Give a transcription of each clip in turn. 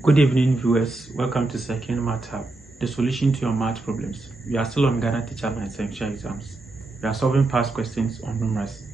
Good evening, viewers. Welcome to Sir King Math Hub, the solution to your math problems. We are still on Ghana Teacher Licensure Exams. We are solving past questions on numeracy.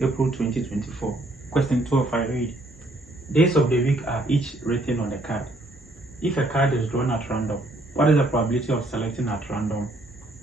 April 2024. Question 12, I read. Days of the week are each written on the card. If a card is drawn at random, what is the probability of selecting at random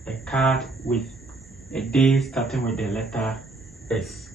a card with a day starting with the letter S?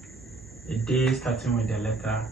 A day starting with the letter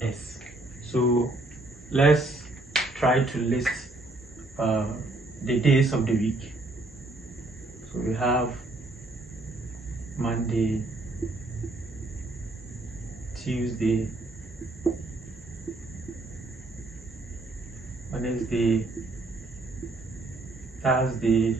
S. So let's try to list uh, the days of the week. So we have Monday, Tuesday, Wednesday, Thursday,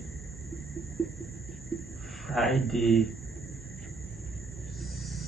Friday,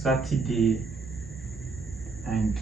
Saturday, and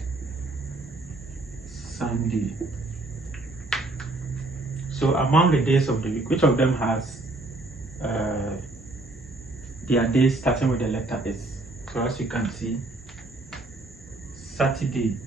Sunday. So among the days of the week, which of them has uh, their days starting with the letter S? So as you can see, Saturday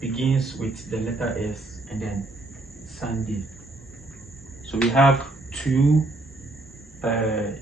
begins with the letter S and then Sunday. So we have two uh,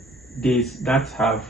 days that have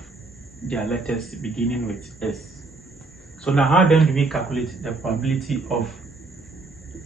their letters beginning with S. So now how then do we calculate the probability of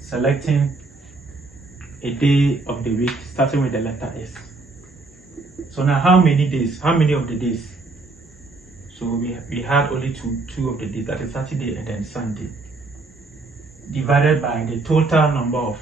selecting a day of the week starting with the letter S? So now how many days, how many of the days? So we, we had only two, two of the days, that is Saturday and then Sunday, divided by the total number of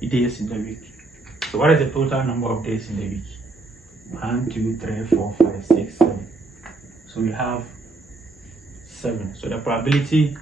days in the week. So what is the total number of days in the week? One, two, three, four, five, six, seven. So we have seven. So the probability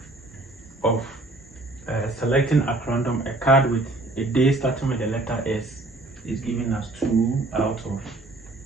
of uh, selecting at random a card with a day starting with the letter S is giving us two out of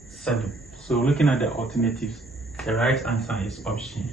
seven. So looking at the alternatives, the right answer is option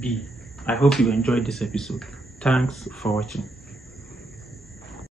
B. I hope you enjoyed this episode. Thanks for watching.